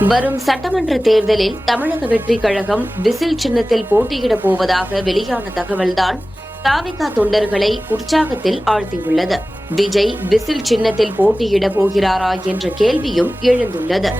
வரும் சட்டமன்ற தேர்தலில் தமிழக வெற்றி கழகம் விசில் சின்னத்தில் போட்டியிடப் போவதாக வெளியான தகவல்தான் தாவிகா தொண்டர்களை உற்சாகத்தில் ஆழ்த்தியுள்ளது. விஜய் விசில் சின்னத்தில் போட்டியிடப் போகிறாரா என்ற கேள்வியும் எழுந்துள்ளது.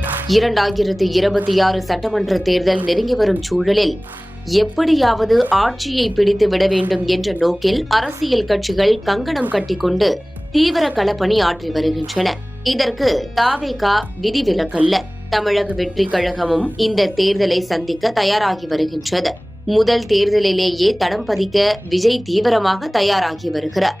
இரண்டாயிரத்து இருபத்தி ஆறு சட்டமன்ற தேர்தல் நெருங்கி வரும் சூழலில் எப்படியாவது ஆட்சியை பிடித்து விட வேண்டும் என்ற நோக்கில் அரசியல் கட்சிகள் கங்கணம் கட்டிக்கொண்டு தீவிர களப்பணி ஆற்றி வருகின்றன. இதற்கு தாவேகா விதிவிலக்கல்ல தமிழக வெற்றி கழகமும் இந்த தேர்தலை சந்திக்க தயாராகி வருகின்றது. முதல் தேர்தலிலேயே தடம் பதிக்க விஜய் தீவிரமாக தயாராகி வருகிறார்.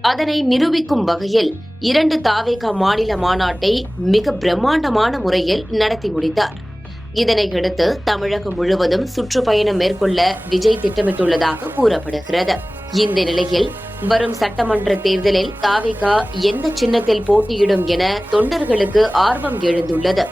அதனை நிரூபிக்கும் வகையில் இரண்டு தாவேகா மாநில மாநாட்டை மிக பிரம்மாண்டமான முறையில் நடத்தி முடித்தார். இதனையடுத்து தமிழகம் முழுவதும் சுற்றுப்பயணம் மேற்கொள்ள விஜய் திட்டமிட்டுள்ளதாக கூறப்படுகிறது. இந்த நிலையில் வரும் சட்டமன்ற தேர்தலில் தாவேகா எந்த சின்னத்தில் போட்டியிடும் என தொண்டர்களுக்கு ஆர்வம் எழுந்துள்ளது.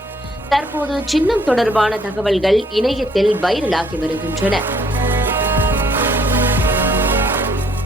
தற்போது சின்னம் தொடர்பான தகவல்கள் இணையத்தில் வைரலாகி வருகின்றன.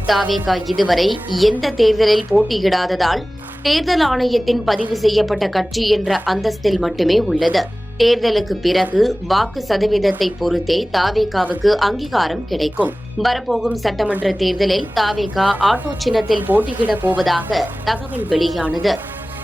தாவேகா இதுவரை எந்த தேர்தலில் போட்டியிடாததால் தேர்தல் ஆணையத்தின் பதிவு செய்யப்பட்ட கட்சி என்ற அந்தஸ்தில் மட்டுமே உள்ளது. தேர்தலுக்கு பிறகு வாக்கு சதவீதத்தை பொறுத்தே தாவேகாவுக்கு அங்கீகாரம் கிடைக்கும். வரப்போகும் சட்டமன்ற தேர்தலில் தாவேகா ஆட்டோ சின்னத்தில் போட்டியிடப் போவதாக தகவல் வெளியானது.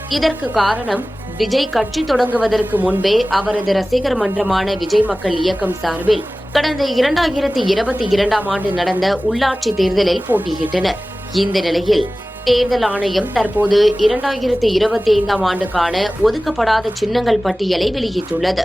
இதற்கு காரணம் விஜய் கட்சி தொடங்குவதற்கு முன்பே அவரது ரசிகர் மன்றமான விஜய் மக்கள் இயக்கம் சார்பில் கடந்த இரண்டாயிரத்தி இருபத்தி இரண்டாம் ஆண்டு நடந்த உள்ளாட்சி தேர்தலில் போட்டியிட்டனர். இந்த நிலையில் தேர்தல் ஆணையம் தற்போது இரண்டாயிரத்தி இருபத்தி ஐந்தாம் ஆண்டுக்கான ஒதுக்கப்படாத சின்னங்கள் பட்டியலை வெளியிட்டுள்ளது.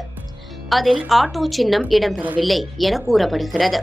அதில் ஆட்டோ சின்னம் இடம்பெறவில்லை என கூறப்படுகிறது.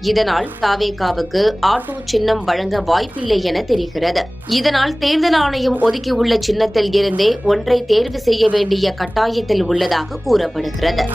இதனால் தாவேகாவுக்கு ஆட்டோ சின்னம் வழங்க வாய்ப்பில்லை என தெரிகிறது. இதனால் தேர்தல் ஆணையம் ஒதுக்கியுள்ள சின்னத்தில் இருந்தே ஒன்றை தேர்வு செய்ய வேண்டிய கட்டாயத்தில் உள்ளதாக கூறப்படுகிறது.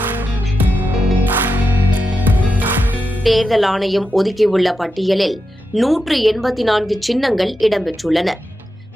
தேர்தல் ஆணையம் ஒதுக்கியுள்ள பட்டியலில் நூற்று எண்பத்தி நான்கு சின்னங்கள் இடம்பெற்றுள்ளன.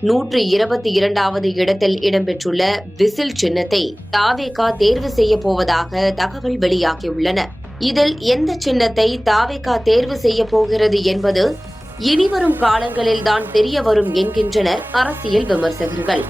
நூற்று இருபத்தி இரண்டாவது இடத்தில் இடம்பெற்றுள்ள விசில் சின்னத்தை தாவேகா தேர்வு செய்ய போவதாக தகவல் வெளியாகியுள்ளன. இதில் எந்த சின்னத்தை தாவேகா தேர்வு செய்ய போகிறது என்பது இனிவரும் காலங்களில்தான் தெரிய வரும் என்கின்றனர் அரசியல் விமர்சகர்கள்.